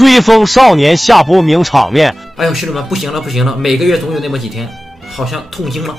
追风少年下播名场面。哎呦，兄弟们，不行了，不行了，每个月总有那么几天，好像痛经了。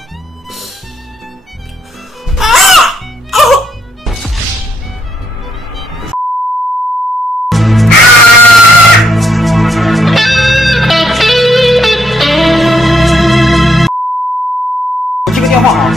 我接个电话啊。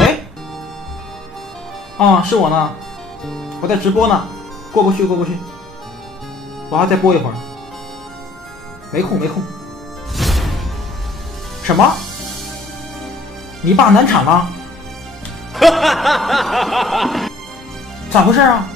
喂。啊，是我呢，我在直播呢，过不去，过不去。我还再播一会儿，没空没空。什么？你爸难产了？咋回事啊？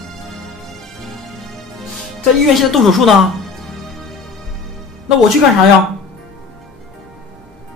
在医院现在动手术呢。那我去干啥呀？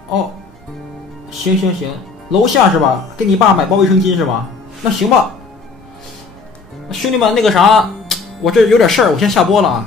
哦，行行行，楼下是吧？给你爸买包卫生巾是吧？那行吧。兄弟们，那个啥，我这有点事儿，我先下播了啊。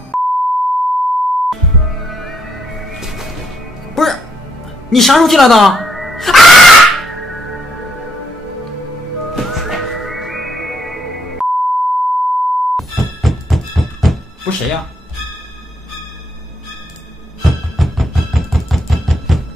不是，你啥时候进来的？啊！不是谁呀？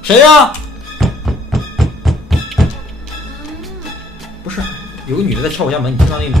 谁呀？不是，有个女的在敲我家门，你听到那个？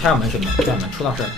我开下门，兄弟们，开下门，出大事儿。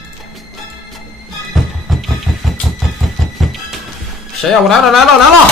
谁呀？我来了，来了，来了！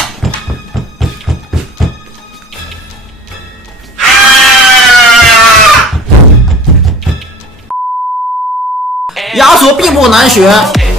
亚索并不难学，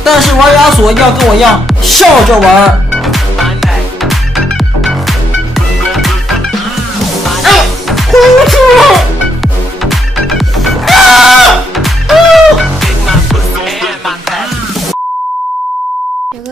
但是玩亚索要跟我一样笑着玩。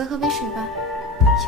哥喝杯水吧。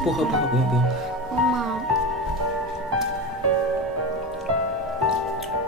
不喝不喝，不用不用。喝吗？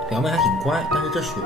表妹还挺乖，但是这水